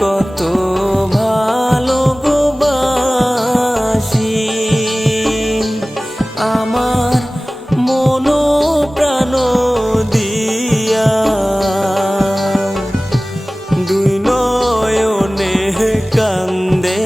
কত ভালো গোবাসি আমার মন প্রাণ দিয়া দুই নয়নে কান্দে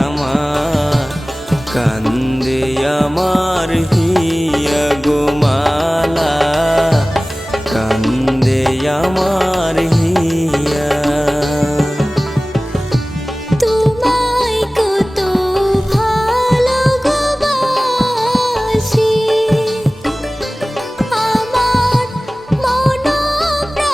আমার কান্দে আমার হি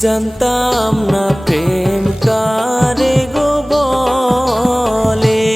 জানতাম না প্রেম কারে গো বলে।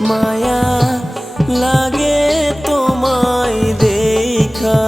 মায়া লাগে তোমায় দেখা।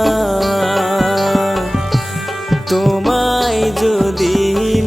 তোমায় যদি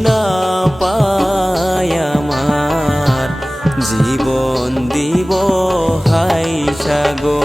না পাই আমার জীবন দিব হাই সাগো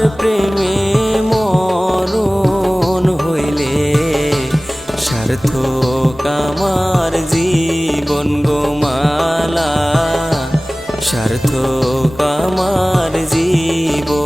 তোমার প্রেমে মরণ হইলে সার্থক আমার জীবন গোমালা সার্থক আমার জীবন